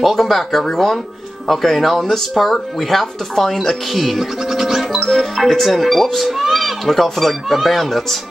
Welcome back, everyone. Okay, now in this part, we have to find a key. It's in... Whoops! Look out for the, bandits.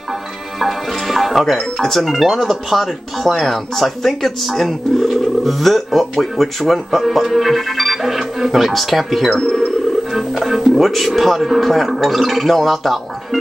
Okay, it's in one of the potted plants. I think it's in the... Oh, wait, which one? Oh, oh. No, wait, this can't be here. Which potted plant was it? No, not that one.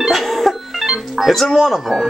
it's in one of them.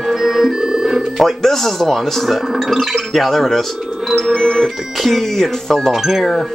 Oh, wait, this is the one. This is it. Yeah, there it is. Get the key. It fell down here.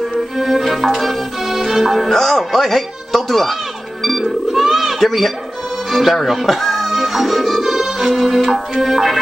Oh, wait, hey, don't do that. Give me... There we go.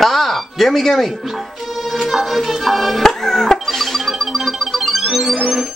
ah! Gimme, gimme!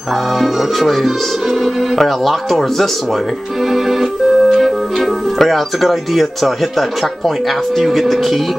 uh, which way is... Oh yeah, locked door is this way. Oh yeah, it's a good idea to hit that checkpoint after you get the key.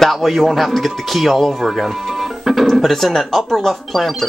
That way you won't have to get the key all over again. But it's in that upper left planter.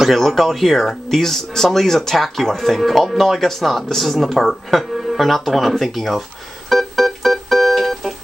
Okay, look out here. These, some of these attack you, I think. Oh, no, I guess not. This isn't the part. or not the one I'm thinking of.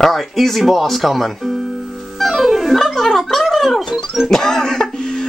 Alright, easy boss coming.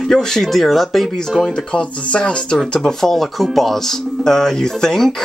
Yoshi dear, that baby's going to cause disaster to befall the Koopas. Uh, you think?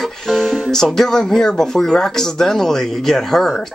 So give him here before you accidentally get hurt.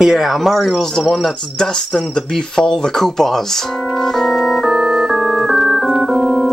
Yeah, Mario's the one that's destined to befall the Koopas.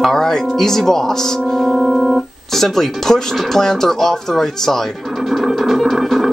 Alright, easy boss. Simply push the planter off the right side.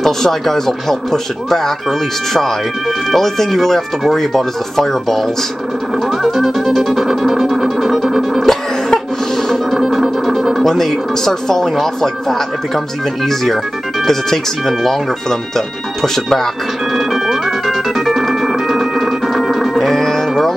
Those shy guys will help push it back, or at least try. The only thing you really have to worry about is the fireballs. when they start falling off like that, it becomes even easier, because it takes even longer for them to push it back.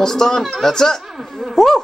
Almost done. That's it! Woo!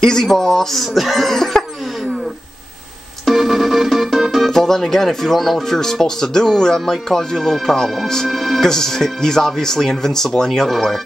Easy boss! well then again, if you don't know what you're supposed to do, that might cause you a little problems. Because he's obviously invincible any other way.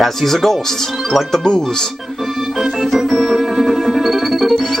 As he's a ghost, like the Boos.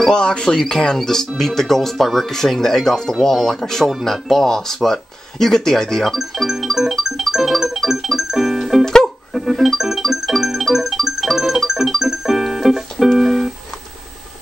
Well, actually, you can just beat the ghost by ricocheting the egg off the wall like I showed in that boss, but you get the idea.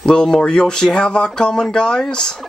Little more Yoshi Havoc coming, guys.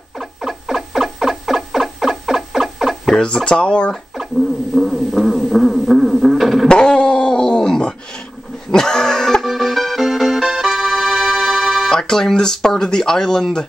Here's the tower. Boom! I claim this part of the island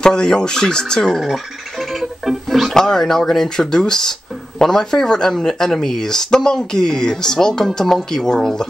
for the Yoshis too. Alright, now we're gonna introduce one of my favorite en enemies, the monkeys! Welcome to Monkey World.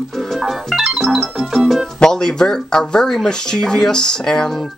While they ver are very mischievous and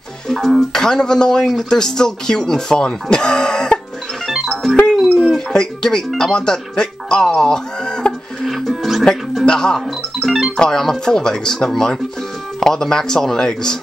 kind of annoying, they're still cute and fun. hey, give me, I want that, hey, aw. hey, aha. Oh I'm full of eggs, never mind. I'll have the max out on eggs.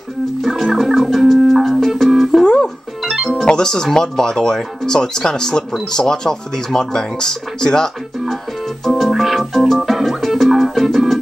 Oh, this is mud, by the way, so it's kind of slippery, so watch out for these mud banks. See that?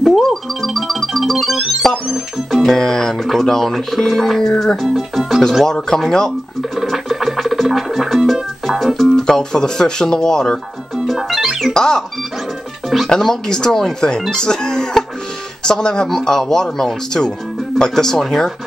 Woo! Pop! And go down here. There's water coming up. Look out for the fish in the water. Ah! And the monkey's throwing things. Some of them have uh, watermelons too, like this one here.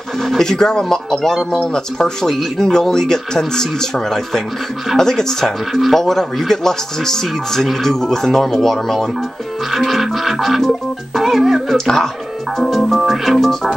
If you grab a, a, watermelon that's partially eaten, you'll only get 10 seeds from it, I think. I think it's 10. Well, whatever, you get less these seeds than you do with a normal watermelon. Ah!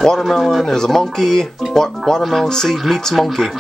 Watermelon, there's a monkey. Wa watermelon seed meets monkey.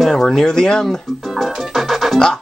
and we're near the end. Ah!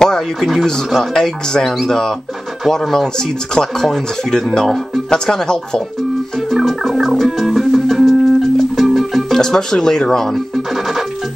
Oh yeah, you can use uh, eggs and uh, watermelon seeds to collect coins if you didn't know. That's kind of helpful. Especially later on.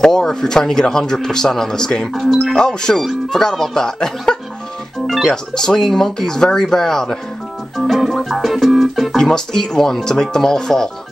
Or if you're trying to get 100% on this game. Oh shoot, forgot about that. yes, swinging monkey's very bad. You must eat one to make them all fall.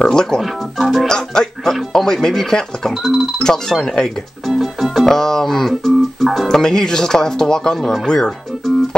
Or lick one. Uh, uh, oh wait, maybe you can't lick them. Try an egg. Um, I mean, he just has to have to walk under him. Weird.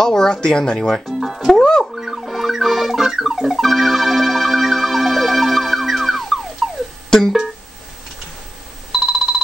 Well, we're at the end anyway. Woo!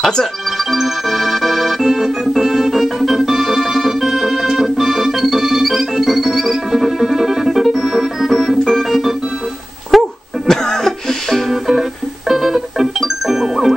That's it!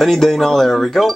Any day now, there we go.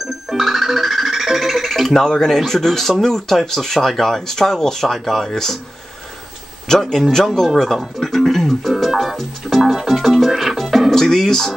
Now they're gonna introduce some new types of shy guys, tribal shy guys. Jun in jungle rhythm. See these?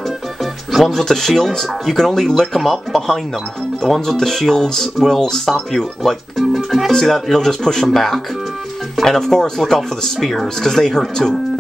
ones with the shields, you can only lick them up behind them. The ones with the shields will stop you, like, see that? You'll just push them back. And of course, look out for the spears, because they hurt too.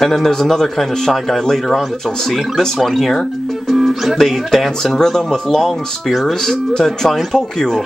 and then there's another kind of shy guy later on that you'll see. This one here. They dance in rhythm with long spears to try and poke you.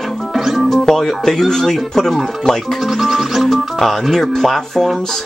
Well, they usually put them, like, uh, near platforms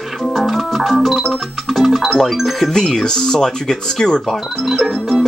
like these so that you get skewered by them.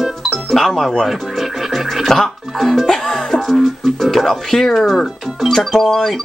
Out of my way. Aha! get up here, checkpoint.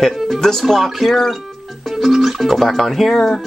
Hit this block here. Go back on here.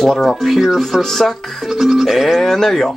Flutter up here for a sec. And there you go.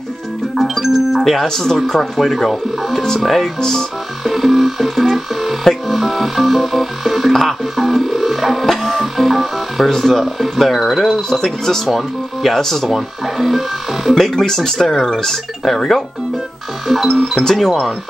Yeah, this is the correct way to go. Get some eggs. Hey! Aha! Where's the... There it is. I think it's this one. Yeah, this is the one. Make me some stairs. There we go. Continue on.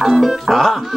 Aha!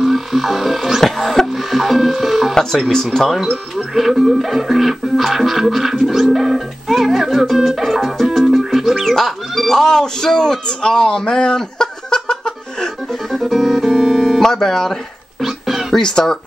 that saved me some time. Ah! Oh, shoot! Oh, man! My bad. Restart.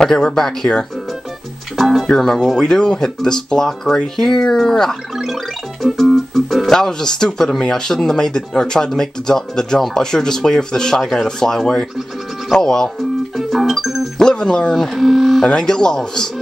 Okay, we're back here. You remember what we do? Hit this block right here. Ah. That was just stupid of me. I shouldn't have made the or tried to make the, the jump. I should have just waited for the shy guy to fly away. Oh well. Live and learn, and then get loves.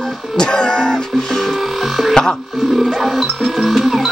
Aha!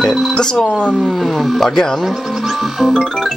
Hit this one again,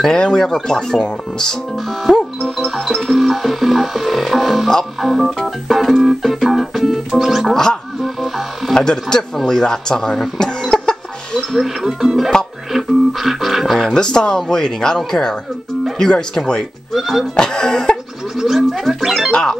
and we have our platforms. Woo! Up. Aha! I did it differently that time. Pop. And this time I'm waiting. I don't care. You guys can wait. ah.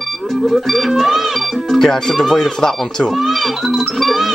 Okay, I should have waited for that one too.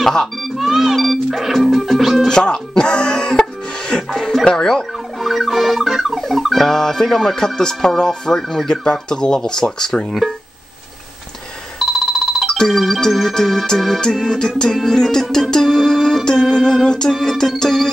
Aha. Shut up. there we go. Uh, I think I'm gonna cut this part off right when we get back to the level select screen.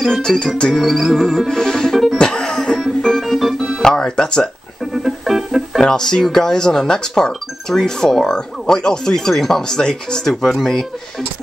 Alright, that's it. And I'll see you guys in the next part. 3-4. Wait, oh, 3-3, my mistake. Stupid me.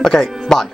Okay, bye.